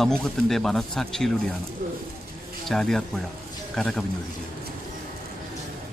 സമൂഹത്തിന്റെ മനസ്സാക്ഷിയിലൂടെയാണ് ചാലിയാർ പുഴ കരകവിഞ്ഞൊഴുകിയത്.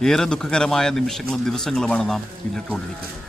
ഏറെ ദുഃഖകരമായ നിമിഷങ്ങളും ദിവസങ്ങളുമാണ് നാം പിന്നിട്ടുകൊണ്ടിരിക്കുന്നത്.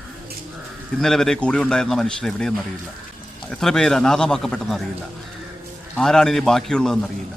ഇന്നലെ വരെ കൂടെ ഉണ്ടായിരുന്ന മനുഷ്യർ എവിടെയെന്നറിയില്ല എത്ര പേര് അനാഥമാക്കപ്പെട്ടെന്നറിയില്ല ആരാണിനി ബാക്കിയുള്ളതെന്നറിയില്ല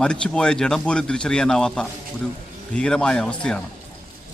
മരിച്ചുപോയ ജഡം പോലും തിരിച്ചറിയാനാവാത്ത ഒരു ഭീകരമായ അവസ്ഥയാണ്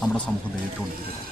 നമ്മുടെ സമൂഹം നേരിട്ടുകൊണ്ടിരിക്കുന്നത്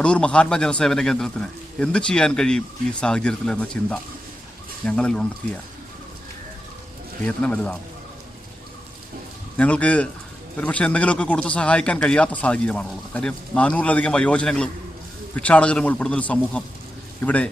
അടൂർ മഹാത്മാ ജനസേവന കേന്ദ്രത്തിന് എന്ത് ചെയ്യാൻ കഴിയും ഈ സാഹചര്യത്തിൽ എന്ന ചിന്ത ഞങ്ങളിൽ ഉണർത്തിയ വേദന വലുതാണ്. ഞങ്ങൾക്ക് ഒരുപക്ഷെ എന്തെങ്കിലുമൊക്കെ കൊടുത്ത് സഹായിക്കാൻ കഴിയാത്ത സാഹചര്യമാണുള്ളത്. കാര്യം നാനൂറിലധികം വയോജനങ്ങളും ഭിക്ഷാടകരും ഉൾപ്പെടുന്ന ഒരു സമൂഹം ഇവിടെ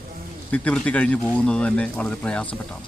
നിത്യവൃത്തി കഴിഞ്ഞു പോകുന്നത് തന്നെ വളരെ പ്രയാസപ്പെട്ടാണ്.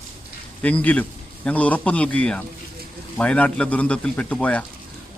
എങ്കിലും ഞങ്ങൾ ഉറപ്പു നൽകുകയാണ് വയനാട്ടിലെ ദുരന്തത്തിൽ പെട്ടുപോയ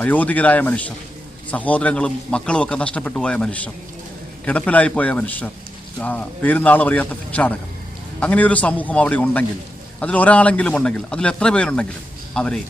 വയോധികരായ മനുഷ്യർ സഹോദരങ്ങളും മക്കളുമൊക്കെ നഷ്ടപ്പെട്ടു പോയ മനുഷ്യർ കിടപ്പിലായി പോയ മനുഷ്യർ പേരുന്നാളും പേരും നാളും അറിയാത്ത ഭിക്ഷാടകർ അങ്ങനെയൊരു സമൂഹം അവിടെ ഉണ്ടെങ്കിൽ അതിൽ ഒരാളെങ്കിലും ഉണ്ടെങ്കിൽ അതിൽ എത്ര പേരുണ്ടെങ്കിലും അവരെ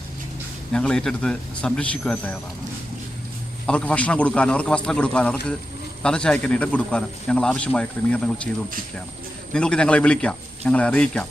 ഞങ്ങൾ ഏറ്റെടുത്ത് സംരക്ഷിക്കുവാൻ തയ്യാറാണ്. അവർക്ക് ഭക്ഷണം കൊടുക്കാനോ അവർക്ക് വസ്ത്രം കൊടുക്കാനോ അവർക്ക് തലച്ചായ്ക്കാൻ ഇടം കൊടുക്കാനോ ഞങ്ങൾ ആവശ്യമായ ക്രമീകരണങ്ങൾ ചെയ്തുകൊണ്ടിരിക്കുകയാണ്. നിങ്ങൾക്ക് ഞങ്ങളെ വിളിക്കാം ഞങ്ങളെ അറിയിക്കാം.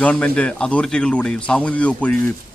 ഗവൺമെന്റ് അതോറിറ്റികളിലൂടെയും സാമൂഹിക വകുപ്പ്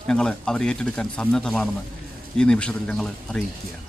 ഞങ്ങൾ അവരെ ഏറ്റെടുക്കാൻ സന്നദ്ധമാണെന്ന് ഈ നിമിഷത്തിൽ ഞങ്ങൾ അറിയിക്കുകയാണ്.